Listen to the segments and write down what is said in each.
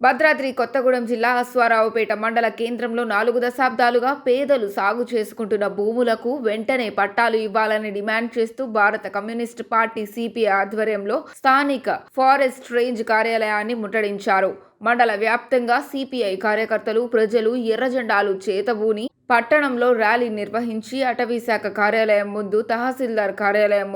భద్రాద్రి కొత్తగూడెం జిల్లా అశ్వారావుపేట మండల కేంద్రంలో నాలుగు దశాబ్దాలుగా పేదలు సాగు చేసుకుంటున్న భూములకు వెంటనే పట్టాలు ఇవ్వాలని డిమాండ్ చేస్తూ భారత కమ్యూనిస్ట్ పార్టీ సిపిఐ ఆధ్వర్యంలో స్థానిక ఫారెస్ట్ రేంజ్ కార్యాలయాన్ని ముట్టడించారు. మండల వ్యాప్తంగా సిపిఐ కార్యకర్తలు ప్రజలు ఎర్రజెండాలు చేతబూని పట్టణంలో ర్యాలీ నిర్వహించి అటవీశాఖ కార్యాలయం ముందు తహసీల్దార్ కార్యాలయం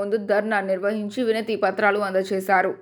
ముందు ధర్నా నిర్వహించి వినతి పత్రాలు అందజేశారు.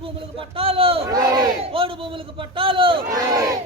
భూములకు పట్టాలు కోడి భూములకు పట్టాలు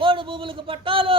కోడి భూములకు పట్టాలు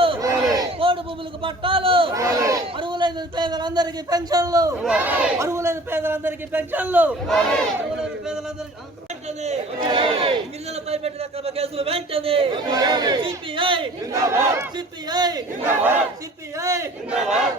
కోడి భూములకు పట్టాలు అరువులైన పేదలందరికీ పెన్షన్లు అరువులైన పేదలందరికీ పెన్షన్లు అరువులైన పేదలందరికీ గిరిజనపై పెట్టిన క్రమ కేసులు వెంటనే సిపిఐ సిపిఐ సిపిఐ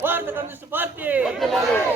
భారత కమ్యూనిస్ట్ పార్టీ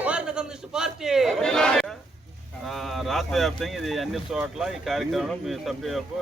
భారత కమ్యూనిస్ట్ పార్టీ రాష్ట్ర వ్యాప్తంగా ఇది అన్ని చోట్ల ఈ కార్యక్రమం మీ సభ్యులకు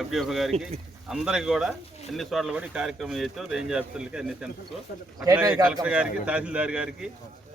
ఎఫ్డిఎఫ్ గారికి అందరికి కూడా అన్ని చోట్ల కూడా ఈ కార్యక్రమం చేస్తాం రేంజ్ ఆఫీసర్లకి అన్ని సెంటర్స్ అట్లాగే కలెక్టర్ గారికి తహసీల్దార్ గారికి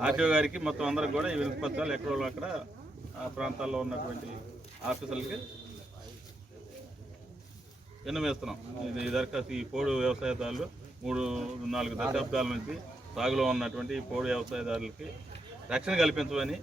ఆర్టీఓ గారికి మొత్తం అందరికి కూడా ఈ వినతిపత్రాలు ఎక్కడ వాళ్ళు అక్కడ ఆ ప్రాంతాల్లో ఉన్నటువంటి ఆఫీసర్లకి విన్నవేస్తున్నాం ఇది ఈ దరఖాస్తు ఈ పోడు వ్యవసాయదారులు మూడు నాలుగు దశాబ్దాల నుంచి సాగులో ఉన్నటువంటి ఈ పోడు వ్యవసాయదారులకి రక్షణ కల్పించమని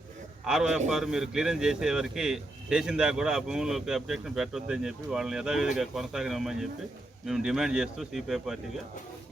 ఆర్ఓఎఫ్ఆర్ మీరు క్లియరెన్స్ చేసే వరకు చేసిన దాకా కూడా ఆ భూములకు అబ్జెక్షన్ పెట్టొద్దని చెప్పి వాళ్ళని యథావిధిగా కొనసాగనివ్వమని చెప్పి మేము డిమాండ్ చేస్తూ సిపిఐ పార్టీగా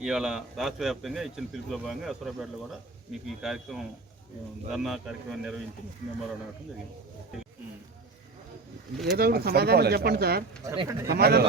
ఇవాళ రాష్ట్ర వ్యాప్తంగా ఇచ్చిన పిలుపులో భాగంగా అసురాపేటలో కూడా మీకు ఈ కార్యక్రమం ధర్నా కార్యక్రమాన్ని నిర్వహించి మెమోరాండం ఇవ్వడం జరిగింది. ఏదో ఒకటి సమాధానం చెప్పండి సార్. సమాధానం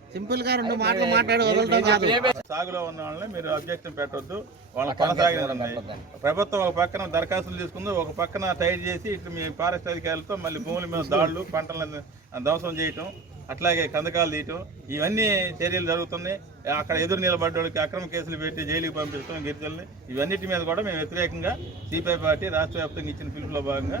సింపుల్గా రెండు మాటలు మాట్లాడి వదలటం కాదు. సాగులో ఉన్న వాళ్ళని మీరు అబ్జెక్షన్ పెట్టొద్దు. వాళ్ళని కొనసాగించండి ప్రభుత్వం ఒక పక్కన దరఖాస్తులు తీసుకుంది ఒక పక్కన టైట్ చేసి ఇటు మీ ఫారెస్ట్ అధికారులతో మళ్ళీ భూముల మీద దాడులు పంటలను ధ్వంసం చేయటం అట్లాగే కందకాలు తీయటం ఇవన్నీ చర్యలు జరుగుతున్నాయి. అక్కడ ఎదురు నిలబడ్డోళ్ళకి అక్రమ కేసులు పెట్టి జైలుకి పంపిస్తాం గిరిజల్ని ఇవన్నిటి మీద కూడా మేము వ్యతిరేకంగా సిపిఐ పార్టీ రాష్ట్ర వ్యాప్తంగా ఇచ్చిన పిలుపులో భాగంగా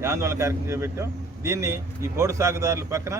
ఈ ఆందోళన కార్యక్రమం చేపట్టాం. దీన్ని ఈ పోడు సాగుదారుల పక్కన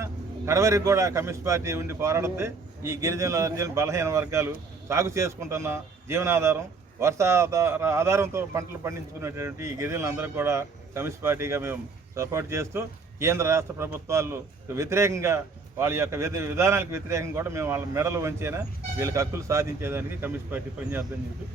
కడవరికి కూడా కమ్యూనిస్ట్ పార్టీ ఉండి పోరాడితే ఈ గిరిజనుల అర్జున బలహీన వర్గాలు సాగు చేసుకుంటున్న జీవనాధారం వర్షాధార ఆధారంతో పంటలు పండించుకునేటువంటి ఈ గిరిజనులందరికీ కూడా కమ్యూనిస్ట్ పార్టీగా మేము సపోర్ట్ చేస్తూ కేంద్ర రాష్ట్ర ప్రభుత్వాలు వ్యతిరేకంగా వాళ్ళ యొక్క విధ విధానాలకు వ్యతిరేకంగా కూడా మేము వాళ్ళ మెడలు వంచైనా వీళ్ళకి హక్కులు సాధించేదానికి కమ్యూనిస్ట్ పార్టీ పనిచేద్దని చెప్పి